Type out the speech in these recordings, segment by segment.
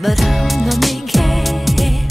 but I'm not making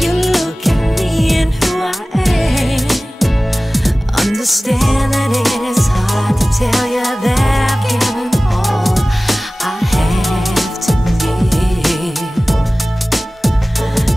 You look at me and who I am. Understand that it is hard to tell you that I've given all I have to give.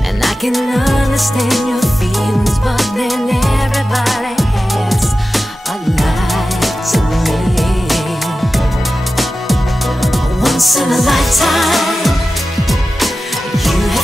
And I can understand your feelings but then everybody has a life to live. Once in a lifetime.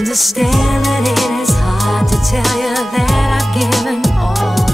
Understand that it is hard to tell you that I've given all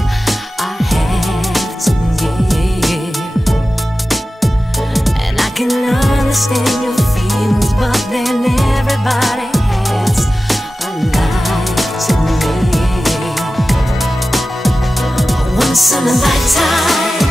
I have to give. And I can understand your feelings, but then everybody has a life to live. Once in a lifetime,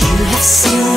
you have seen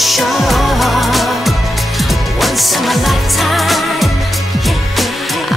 sure. Once in lifetime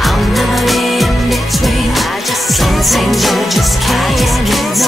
I'll in between. You just can't ignore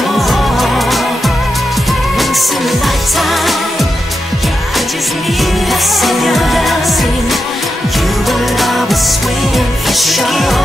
once in a lifetime you will always for